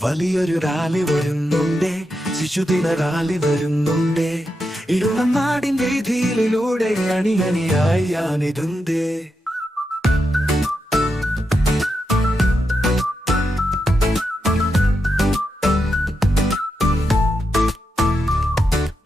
വലിയൊരു റാലി വരുന്നുണ്ടേ. ശിശുദിന റാലി വരുന്നുണ്ടേ. ഇടുന്ന നാടിൻ വീതിയിലൂടെ അണിയണിയായി ഞാനിരുന്നേ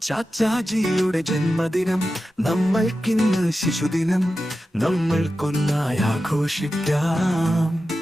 ചാച്ചാജിയുടെ ജന്മദിനം നമ്മൾക്കിന്ന് ശിശുദിനം നമ്മൾക്കൊന്നായി ആഘോഷിക്കാം.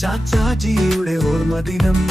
ചാച്ചാജിയുടെ ഓർമ്മദിനം.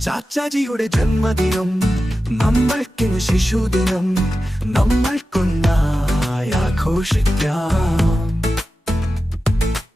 ചാച്ചാജിയുടെ ജന്മദിനം. നമ്മൾക്കിന് ശിശുദിനം. നമ്മൾക്കൊന്നായി ആഘോഷിക്കാം.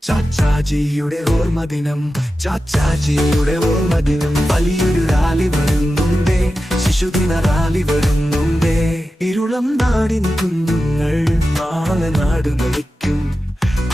ചാച്ചാജിയുടെ ഓർമ്മദിനം. ചാച്ചാജിയുടെ ഓർമ്മദിനം. വലിയൊരു റാലി വരുന്നുണ്ടേ. ശിശുദിന റാലി വരുന്നുണ്ടേ. ഇരുളം നാടിൻ കുഞ്ഞുങ്ങൾ നാളെ നാട് നയിക്കും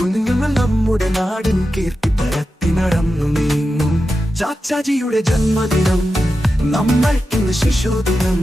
കുഞ്ഞുങ്ങൾ നമ്മുടെ നാടിൻ കീർത്തി പരത്തി നടന്നു നീങ്ങും. ചാച്ചാജിയുടെ ജന്മദിനം നമ്മൾ ഇന്ന് ശിശുദിനം.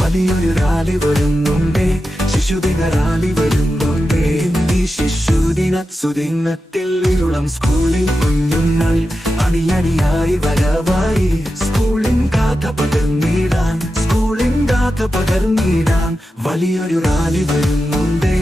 വലിയൊരു റാലി വരുന്നുണ്ടേ ശിശുദിന റാലി വരുന്നുണ്ടേ. ഈ ശിശുദിന സുദിനത്തിൽ ഇരുളം സ്കൂളിൽ കുഞ്ഞുങ്ങൾ അണിയണിയായി വരവായി. സ്കൂളിൻ കാഥ പകർന്നിടാൻ സ്കൂളിൻ കാഥ പകർന്നിടാൻ വലിയൊരു റാലി വരുന്നുണ്ടേ.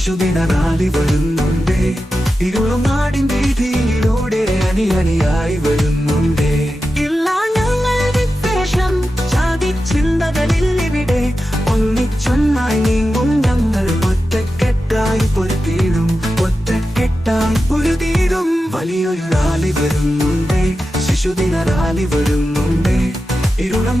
ശിശുദിന റാലി വരുന്നുണ്ടേ. ഇരുളും നാടിൻ വീതിയിലൂടെ അണിയണിയായി വരുന്നുണ്ടേ. ഇല്ല ഞങ്ങൾ വിദ്വേഷം ജാതി ചിന്തകളില്ലിവിടെ ഒന്നിച്ചൊന്നായി നീങ്ങും. ഞങ്ങൾ ഒറ്റക്കെട്ടായി പൊരുത്തീടും ഒറ്റക്കെട്ടായി പൊരുതീടും വലിയൊരു റാലി വരുന്നുണ്ടേ. ശിശുദിന റാലി വരുന്നുണ്ടേ. ഇരുളം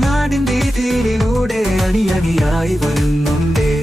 നാടിൻ വീതിയിലൂടെ അണിയണിയായി വരുന്നുണ്ടേ.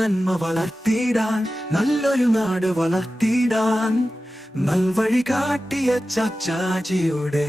നന്മ വളർത്തിടാൻ നല്ലൊരു നാട് വളർത്തിയിടാൻ. നൽവഴി കാട്ടിയ ചാച്ചാജിയുടെ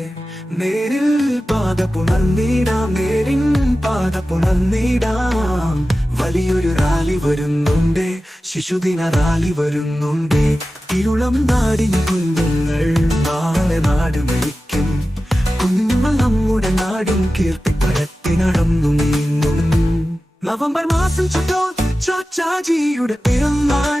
നേരിൽ പാത പുണർന്നിടാം നേരിൻ പാത പുണർന്നിടാം. വലിയൊരു റാലി വരുന്നുണ്ട് ശിശുദിന റാലി വരുന്നുണ്ട്. ഇരുളം നാടിന് കുഞ്ഞുങ്ങൾ നാളെ നാട് മരിക്കും. കുഞ്ഞുങ്ങൾ നമ്മുടെ നാടും കീർത്തി നടന്നു നീങ്ങും. നവംബർ മാസം ചുറ്റോ ചാച്ചാജിയുടെ പിറന്നാൾ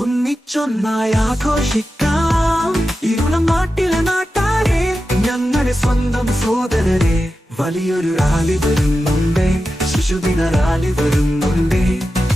ഒന്നിച്ചൊന്നായി ആഘോഷിക്കാം. ഇരുളം നാട്ടിലെ നാട്ടാരെ ഞങ്ങളുടെ സ്വന്തം സോദരരെ വലിയൊരു റാലി വരുന്നുണ്ട് ശിശുദിന റാലി വരുന്നുണ്ട്.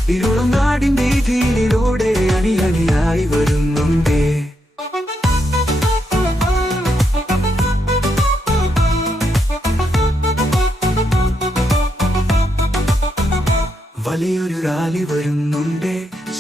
ഇരുളം നാടിൻ വീതിയിലൂടെ അണിയണിയായി വരുന്നുണ്ട്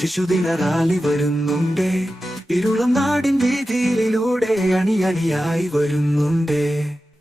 ശിശുദിന റാലി വരുന്നുണ്ട്. ഇരുളം നാടിൻ വീതിയിലൂടെ അണിയണിയായി വരുന്നുണ്ട്.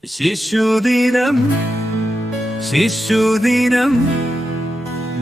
ശിശുദിനം ശിശുദിനം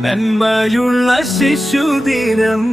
നന്മയുള്ള ശിശുദിനം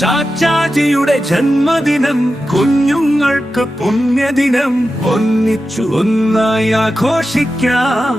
സാക്ഷാജിയുടെ ജന്മദിനം കുഞ്ഞുങ്ങൾക്ക് പുണ്യദിനം ഒന്നിച്ചു ഒന്നായി ആഘോഷിക്കാം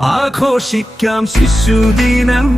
ആഘോഷിക്കാം ശിശുദിനം.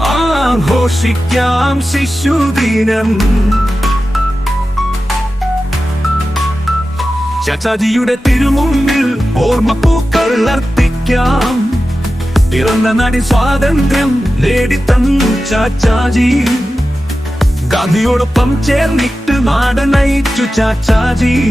ആഘോഷിക്കാം ശിശുദിനം. ചാച്ചാജിയുടെ തിരുമുമ്പിൽ ഓർമ്മപ്പൂക്കൾ അർപ്പിക്കാം. പിറന്ന നടി സ്വാതന്ത്ര്യം നേടിത്തന്നു ചാച്ചാജി. ഗാന്ധിയോടൊപ്പം ചേർന്നിട്ട് നാട് നയിച്ചു ചാച്ചാജി.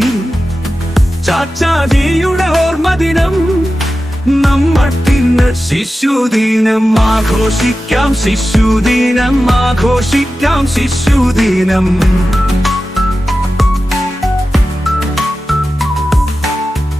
ചാച്ചാജിയുടെ ഓർമ്മ ദിനം നമ്മൾക്കിന്ന് ശിശുദിനം ആഘോഷിക്കാം. ശിശുദിനം ആഘോഷിക്കാം ശിശുദിനം.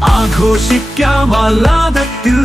ആഘോഷിക്കാം ആഹ്ലാദത്തിൽ.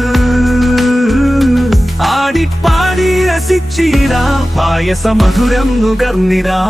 ആടിപ്പാടി രസിച്ചിരാ പായസ മധുരം നുകർന്നിരാ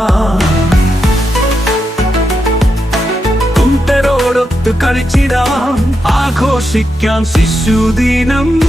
കുന്തരോടൊത്ത് കളിച്ചിടാം ആഘോഷിക്കാം ശിശുദിനം.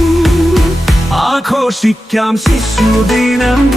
ആഘോഷിക്കാം ശിശുദിനം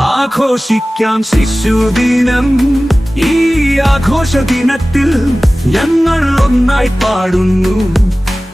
ആഘോഷിക്കാം ശിശുദിനം ഈ ആഘോഷ ദിനത്തിൽ ഞങ്ങൾ ഒന്നായി പാടുന്നു.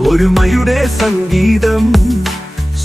ഒരുമയുടെ സംഗീതം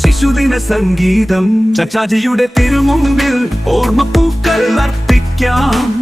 ശിശുദിന സംഗീതം. ചച്ചാജിയുടെ തിരുമുമ്പിൽ ഓർമ്മപ്പൂക്കൾ അർപ്പിക്കാം.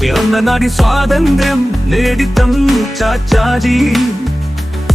പിറന്ന നാടി സ്വാതന്ത്ര്യം നേടിത്തന്നു ചാച്ചാജി.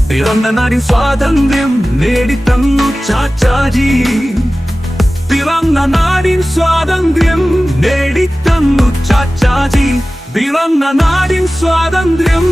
പിറന്ന നാടി സ്വാതന്ത്ര്യം നേടിത്തന്നു ചാച്ചാജി. പിറന്ന നാടിൻ സ്വാതന്ത്ര്യം നേടിത്തന്നു ചാച്ചാജി. പിറന്ന നാടിൻ സ്വാതന്ത്ര്യം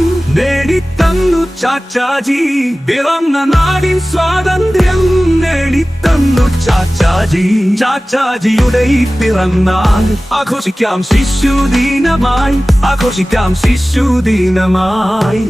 നേടിത്തന്നു ചാച്ചാജി. പിറന്ന നാടിൻ സ്വാതന്ത്ര്യം നേടിത്തന്നു ചാച്ചാജി. ചാച്ചാജിയുടെ ഈ പിറന്നാൾ ആഘോഷിക്കാം ശിശുദിനമായി. ആഘോഷിക്കാം ശിശുദിനമായി.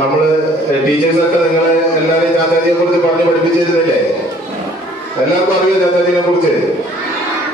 നമ്മൾ ടീച്ചേഴ്സൊക്കെ നിങ്ങളെ എല്ലാരെയും ചാച്ചാജിയെ കുറിച്ച് പറഞ്ഞ് പഠിപ്പിച്ചിരുന്നില്ലേ? എല്ലാവർക്കും അറിയോ ചാച്ചാജിനെ കുറിച്ച്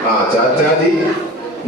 ആ ചാച്ചാജി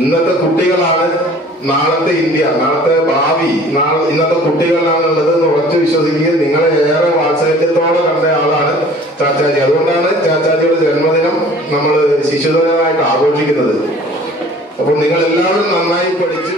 ഇന്നത്തെ കുട്ടികളാണ് നാളത്തെ ഇന്ത്യ നാളത്തെ ഭാവി നാളെ ഇന്നത്തെ കുട്ടികളാണുള്ളത് എന്ന് ഉറച്ചു വിശ്വസിക്കുകയും നിങ്ങളെ ഏറെ വാത്സല്യത്തോടെ കണ്ട ആളാണ് ചാച്ചാജി അതുകൊണ്ടാണ് ചാച്ചാജിയുടെ ജന്മദിനം നമ്മൾ ശിശുദിനമായിട്ട് ആഘോഷിക്കുന്നത്. അപ്പൊ നിങ്ങൾ എല്ലാവരും നന്നായി പഠിച്ച്